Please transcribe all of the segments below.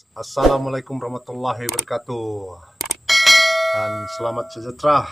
Assalamualaikum warahmatullahi wabarakatuh dan selamat sejahtera.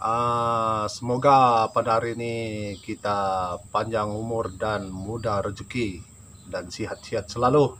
Ah, semoga pada hari ini kita panjang umur dan mudah rezeki dan sihat-sihat selalu.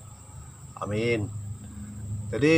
Amin. Jadi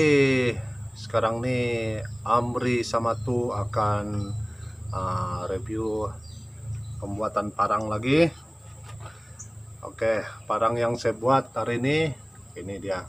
sekarang nih Amri sama tu akan ah, review pembuatan parang lagi. Oke, parang yang saya buat hari ini ini dia.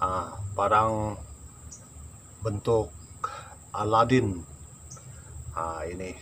Ah, parang bentuk Aladin. Ah, ini.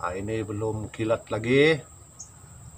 Ah, ini belum kilat lagi.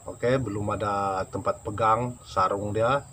Oke, belum ada tempat pegang sarung dia.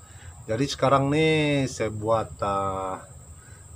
Jadi sekarang nih saya buat ah,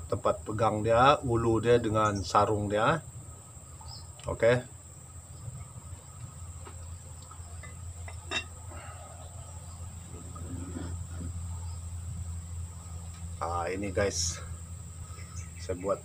tempat pegang dia, ulu dia dengan sarung dia. Oke. Ah, ini guys. Saya buat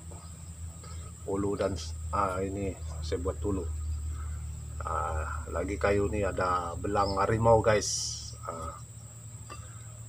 ulu dan ah ini saya buat dulu. Ah, lagi kayu nih ada belang harimau guys. Ah,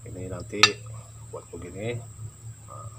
ini nanti buat begini. Ah.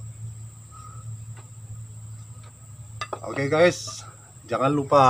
Oke guys, jangan lupa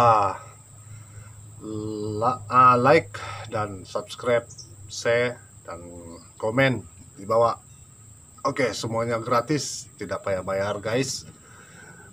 ah, like dan subscribe, share dan komen di bawah. Oke, semuanya gratis, tidak payah bayar, guys.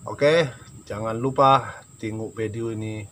Oke, jangan lupa tengok video ini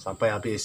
sampai habis.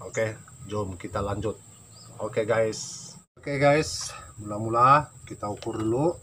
Oke, jom kita lanjut. Oke, guys. Oke, guys. Mula-mula kita ukur dulu.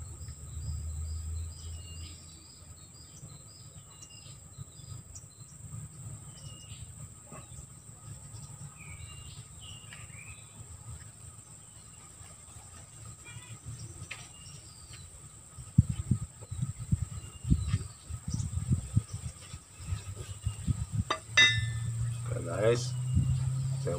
Oke, guys.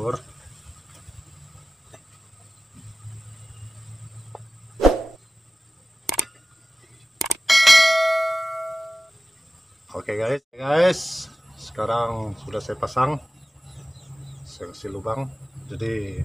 Oke guys, guys, sekarang sudah saya pasang, saya lubang, jadi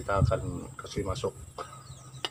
kita akan kasih masuk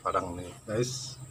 parang nih, guys.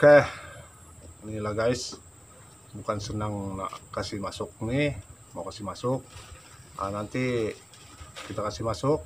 Oke, inilah guys, bukan senang nak kasih masuk nih, mau kasih masuk. Ah, nanti kita kasih masuk.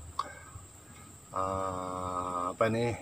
Ah, apa nih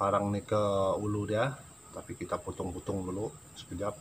parang nih ke ulu dia, tapi kita potong-potong dulu sekejap.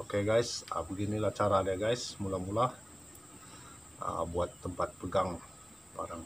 Oke guys, ah, beginilah cara dia guys, mula-mula ah, buat tempat pegang parang.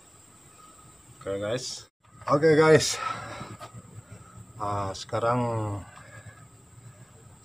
Oke guys, oke guys. Ah, sekarang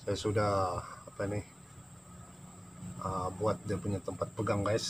saya sudah apa nih ah, buat dia punya tempat pegang guys.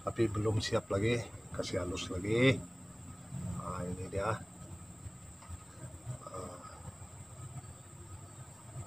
Tapi belum siap lagi kasih halus lagi. Ah, ini dia.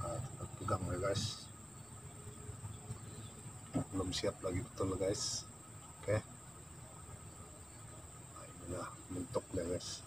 Tempat pegang ya guys. Belum siap lagi betul guys. Oke. Nah, inilah bentuk dia guys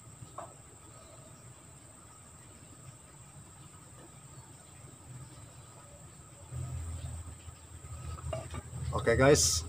Oke guys,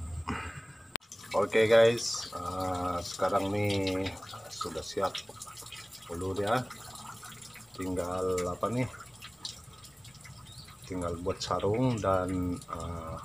oke guys, Ah, sekarang nih sudah siap dulu dia. Tinggal apa nih? Tinggal buat sarung dan ah,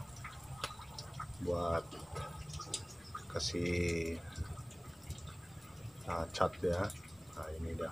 buat kasih uh, cat ya nah ini dia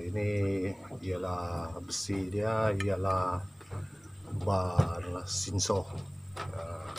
ini ialah besi dia ialah bar sinso ah,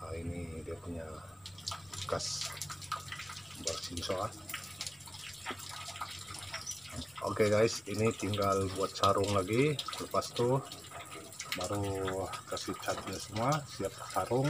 ah, ini dia punya bekas bar sinso ah. Oke guys, ini tinggal buat sarung lagi. Lepas tuh baru kasih catnya semua, siap sarung.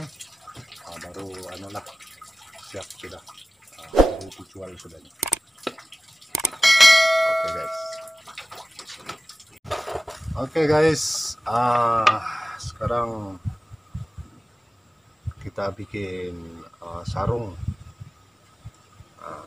Ah, baru anu lah, siap sudah. Ah, baru dijual sudah. Oke guys. Oke guys, ah sekarang kita bikin ah, sarung. Ah,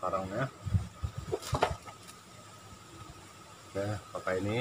sarungnya. Oke, pakai ini.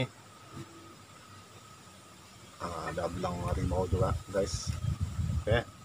Ah, ada belang harimau juga, guys. Oke. Kita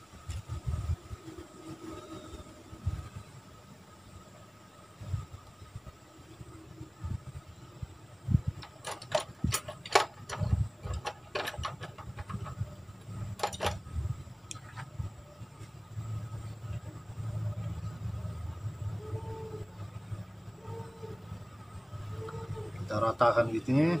ratakan gini.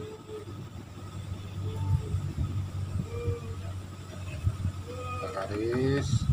Kita garis.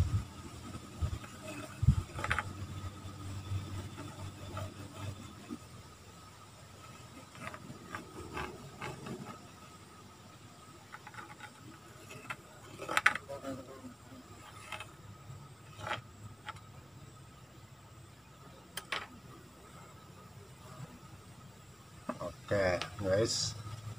Oke, guys.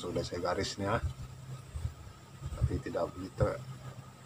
Sudah saya garisnya. Tapi tidak begitu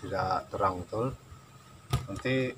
tidak terang betul. Nanti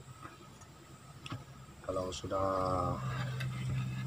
kalau sudah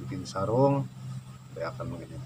bikin sarung, saya akan begini.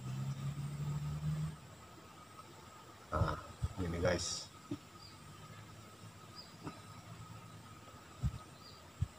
Nah, ini guys.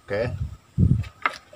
Oke.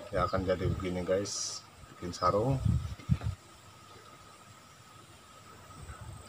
Ya akan jadi begini guys. Bikin sarung.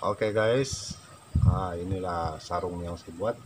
Oke guys, ah inilah sarung yang saya buat.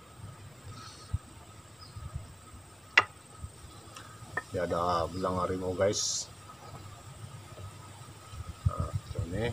Ya ada belang harimau guys. Nah. Ini,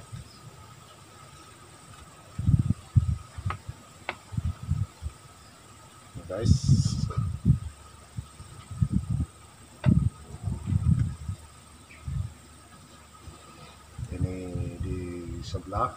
guys. Ini di sebelah.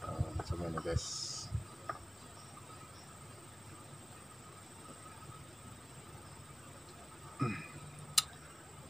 Ah, macam mana guys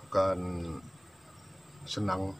bukan senang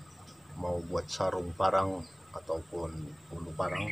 mau buat sarung parang ataupun ulu parang.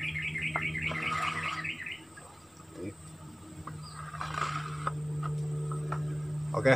Oke.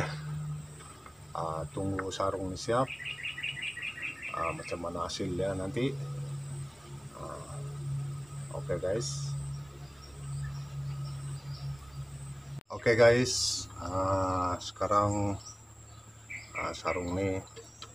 Ah, tunggu sarung siap. Ah, macam mana hasilnya nanti Oke guys. Oke guys, Ah, sekarang ah, sarung ini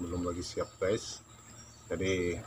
belum lagi siap guys. Jadi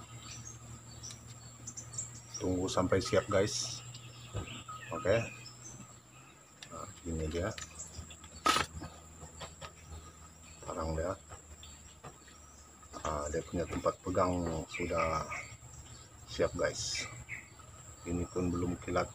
tunggu sampai siap guys. Oke. Nah, ini dia. Parang dia. Ah, dia punya tempat pegang sudah siap guys kilat.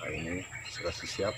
Nah, ini sudah siap.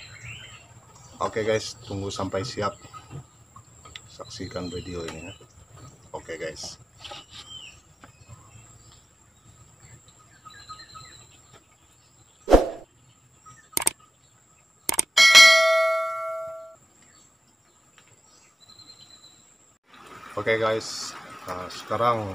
Oke guys tunggu sampai siap. Saksikan video ini ya. Oke guys. Oke guys. Nah, sekarang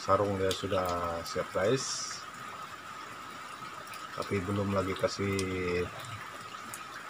sarung dia sudah siap guys tapi belum lagi kasih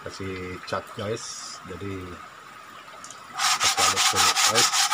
kasih cat guys. Jadi halus dulu guys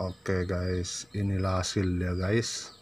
Oke guys, inilah hasilnya guys.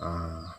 Ah.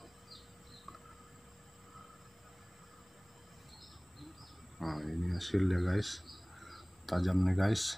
Nah, ini hasilnya guys. Tajam nih guys.